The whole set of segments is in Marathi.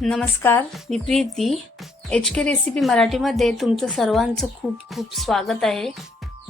नमस्कार मी प्रीती. एच के रेसिपी मराठीमध्ये तुमचं सर्वांचं खूप खूप स्वागत आहे.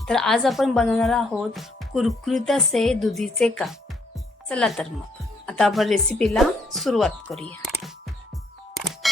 तर आज आपण बनवणार आहोत कुरकुरीत असे दुधीचे काप चला तर मग. आता आपण रेसिपीला सुरुवात करूया.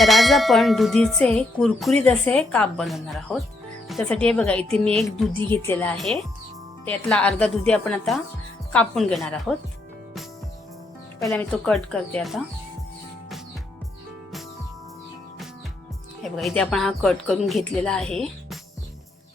तर आज आपण दुधीचे कुरकुरीत असे काप बनवणार आहोत. त्यासाठी हे बघा इथे मी एक दुधी घेतलेला आहे. त्यातला अर्धा दुधी आपण आता कापून घेणार आहोत. पहिला मी तो कट करते आता. हे बघा इथे आपण हा कट करून घेतलेला आहे.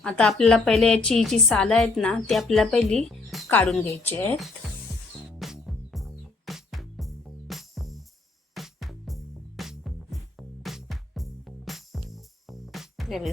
आता आपल्याला पहिले याची जी सालं आहेत ना ती आपल्याला पहिली काढून घ्यायची आहेत.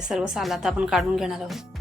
सर्व साल आता आपण काढून घेणार आहोत.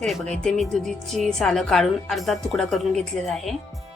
हे बघा इथे मी दुधीची सालं काढून अर्धा तुकडा करून घेतलेला आहे.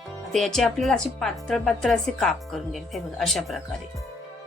आता याचे आपल्याला असे पातळ पातळ असे काप करून घ्यायचे. बघा अशा प्रकारे.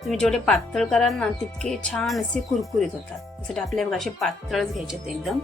तुम्ही जेवढे पातळ कराल ना तितके छान असे कुरकुरीत होतात. त्यासाठी आपल्याला बघा असे पातळच घ्यायचे ते एकदम.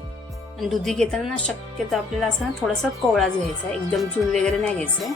आणि दुधी घेताना ना शक्यतो आपल्याला असं ना थोडासा कोवळाच घ्यायचा आहे. एकदम चूल वगैरे नाही घ्यायचं आहे.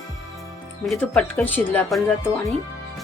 म्हणजे तो पटकन शिजला पण जातो आणि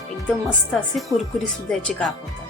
एकदम मस्त असे कुरकुरी सुद्धा याचे काप होतात.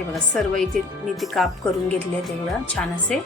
हे बघा सर्व इथे मी ते काप करून घेतले आहेत एवढं छान असे.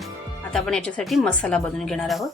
आता आपण याच्यासाठी मसाला बनवून घेणार आहोत.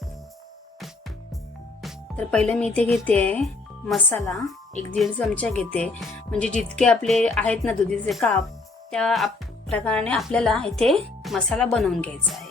तर पहिलं मी इथे घेते मसाला एक दीड चमचा घेते. म्हणजे जितके आपले आहेत ना दुधीचे काप त्या आप- प्रकाराने आपल्याला इथे मसाला बनवून घ्यायचा आहे.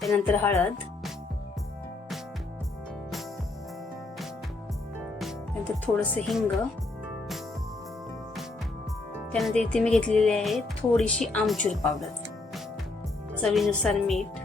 त्यानंतर हळद. नंतर थोडस हिंग. त्यानंतर इथे मी घेतलेली आहे थोडीशी आमचूर पावडर. चवीनुसार मीठ.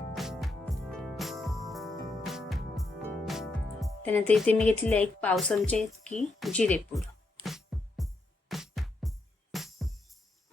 त्यानंतर इथे मी घेतलेली आहे एक पाव चमचे इतकी जिरेपूड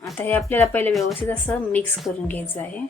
आता हे आपल्याला पहिले व्यवस्थित असं मिक्स करून घ्यायचं आहे.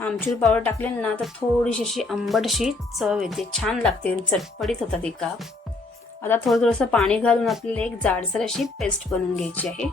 आमचूर पावडर टाकले ना तर थोडीशी अशी आंबटशी चव येते. छान लागते चटपटीत होतात ते काप. आता थोडं थोडंसं पाणी घालून आपल्याला एक जाडसर अशी पेस्ट बनवून घ्यायची आहे.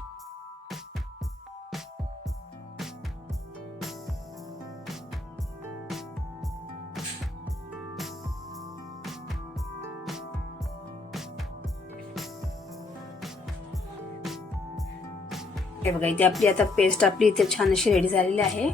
हे बघा इथे आपली आता पेस्ट आपली इथे छान अशी रेडी झालेली आहे.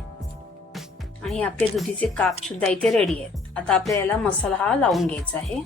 आणि आपले दुधीचे काप सुद्धा इथे रेडी आहेत. आता आपल्याला याला मसाला हा लावून घ्यायचा आहे.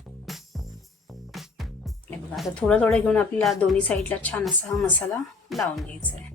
बघा आता थोडं थोडं घेऊन आपल्याला दोन्ही साईडला छान असा हा मसाला लावून घ्यायचा आहे.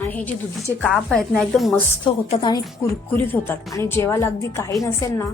आणि हे जे दुधीचे काप आहेत ना एकदम मस्त होतात आणि कुरकुरीत होतात. आणि जेव्हा अगदी काही नसेल ना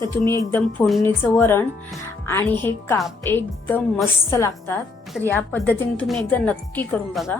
तर तुम्ही एकदम फोडणीचं वरण आणि हे काप एकदम मस्त लागतात. तर या पद्धतीने तुम्ही एकदा नक्की करून बघा.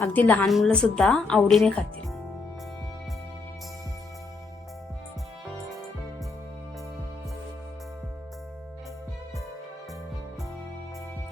अगदी लहान मुलंसुद्धा आवडीने खातील.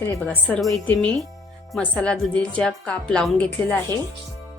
तर हे बघा सर्व इथे मी मसाला दुधीच्या काप लावून घेतलेला आहे.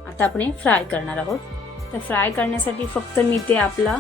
आता आपण हे फ्राय करणार आहोत. तर फ्राय करण्यासाठी फक्त मी ते आपला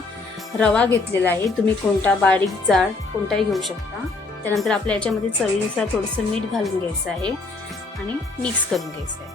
रवा घेतलेला आहे. तुम्ही कोणता बारीक जाड कोणताही घेऊ शकता. त्यानंतर आपल्या याच्यामध्ये चवीनुसार थोडंसं मीठ घालून घ्यायचं आहे आणि मिक्स करून घ्यायचं आहे.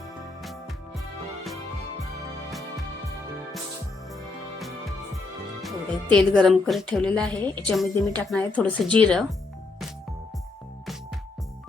तेल गरम करत ठेवलेलं आहे. याच्यामध्ये मी टाकणार आहे थोडंसं जिरं.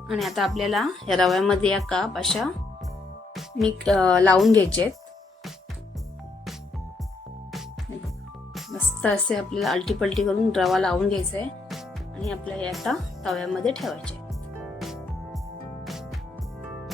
आणि आता आपल्याला या रव्यामध्ये या काप अशा मी लावून घ्यायचे आहेत. मस्त असे आपल्याला अलटीपलटी करून रवा लावून घ्यायचा आहे. आणि आपल्याला आता तव्यामध्ये ठेवायचे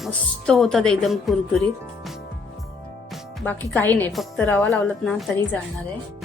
मस्त होतात एकदम कुरकुरीत. बाकी काही नाही फक्त रवा लावलात ना तरी जाणार आहे.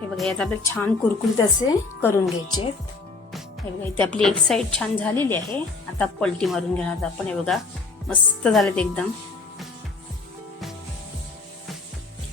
हे बघा यात आपले छान कुरकुरीत असे करून घ्यायचे आहेत. हे बघा इथे आपली एक साईड छान झालेली आहे. आता पलटी मारून घेणार आपण. हे बघा मस्त झालेत एकदम.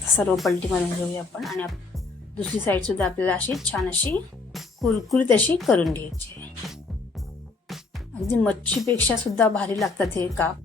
सर्व पलटी मारून घेऊया आपण. आणि दुसरी साईड सुद्धा आपल्याला अशी छान अशी कुरकुरीत अशी करून घ्यायची अगदी मच्छीपेक्षा सुद्धा भारी लागतात हे काप.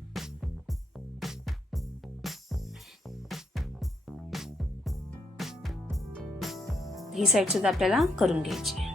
ही साईड सुद्धा आपल्याला करून घ्यायची आहे.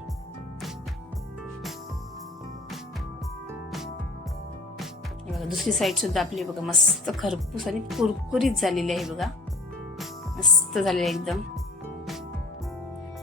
बघा दुसरी साईड सुद्धा आपली बघा मस्त खरपूस आणि कुरकुरीत झालेली आहे बघा. मस्त झालेली आहे एकदम.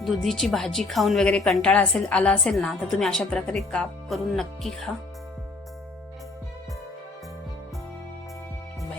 दुधीची भाजी खाऊन वगैरे कंटाळा असेल आला असेल ना तर तुम्ही अशा प्रकारे काप करून नक्की खा.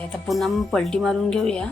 आता पुन्हा पलटी मारून घेऊया.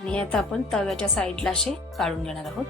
आणि आता आपण तव्याच्या साईडला असे काढून घेणार आहोत.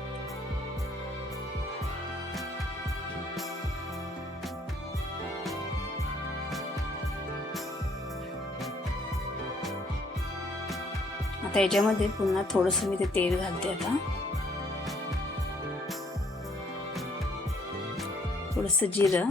आता याच्यामध्ये पुन्हा थोडंसं मी ते तेल घालते आता. थोडस जिरं.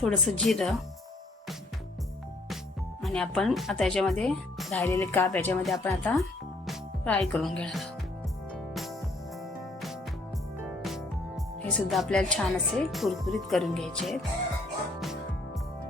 थोडस जिरं. आणि आपण आता याच्यामध्ये राहिलेले काप याच्यामध्ये आपण आता फ्राय करून घेणार आहोत. सुद्धा आपल्याला छान असे कुरकुरीत करून घ्यायचे आहेत.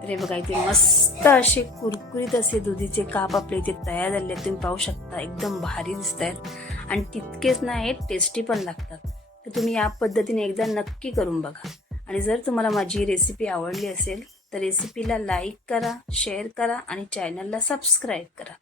अरे बघा इथे मस्त असे कुरकुरीत असे दुधीचे काप आपले इथे तयार झाले आहेत. तुम्ही पाहू शकता एकदम भारी दिसत आहेत आणि तितकेच नाही टेस्टी पण लागतात. तर तुम्ही या पद्धतीने एकदा नक्की करून बघा. आणि जर तुम्हाला माझी रेसिपी आवडली असेल तर रेसिपीला लाईक करा शेअर करा आणि चॅनलला सबस्क्राईब करा.